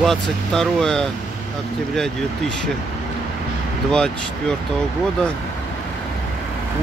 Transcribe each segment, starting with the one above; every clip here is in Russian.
22 октября 2024 года.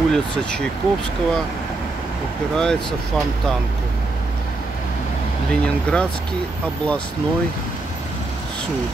Улица Чайковского упирается в Фонтанку. Ленинградский областной суд.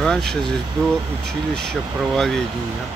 Раньше здесь было училище правоведения.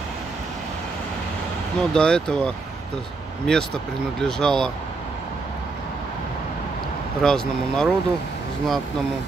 Но до этого это место принадлежало разному народу знатному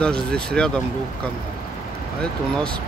даже здесь рядом был канал. А это у нас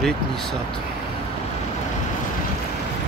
летний сад.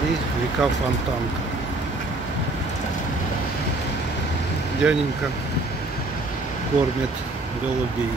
И река Фонтанка. Дяденька кормит голубей.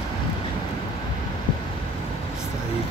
Стоит.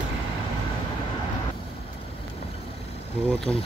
Вот он.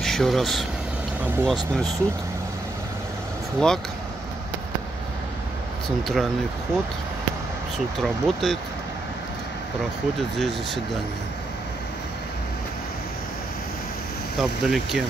Еще раз областной суд. Флаг центральный вход. Суд работает. Проходит здесь заседание. Там вдалеке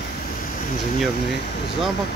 инженерный замок.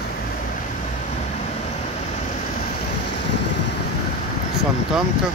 Фонтанка.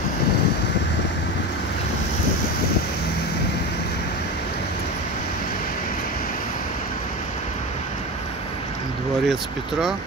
Дворец Петра.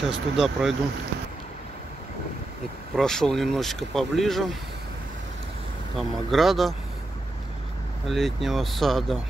Сейчас туда пройду. Прошел немножечко поближе. Там ограда летнего сада.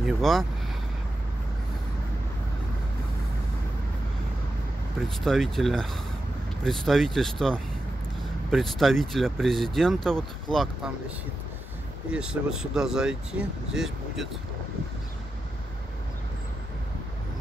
Нева. Представителя представительства представителя президента. Вот флаг там висит. Если вот сюда зайти, здесь будет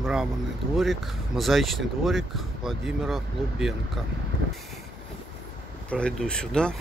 мраморный дворик, мозаичный дворик Владимира Лубенко. Пройду сюда.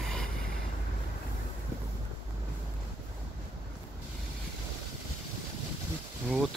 Вот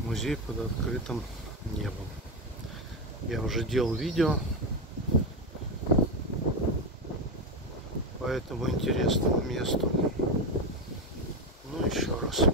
музей под открытым небом. Я уже делал видео по этому интересному месту. Раз.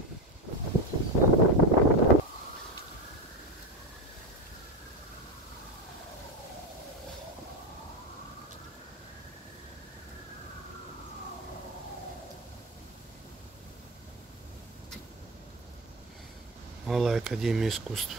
Малая Академия искусств.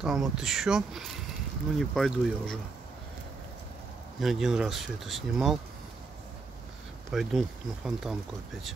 Там вот еще. Ну не пойду я уже. Не один раз все это снимал. Пойду на фонтанку опять.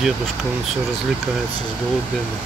Дедушка, он все развлекается с голубями.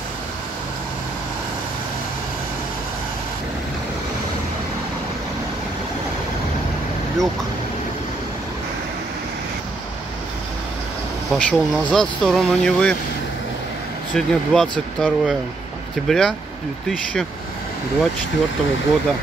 Люк. Пошел назад в сторону Невы. Сегодня 22 октября 2024 года.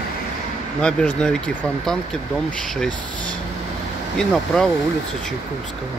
Набережная реки Фонтанки, дом 6. И направо улица Чайковского.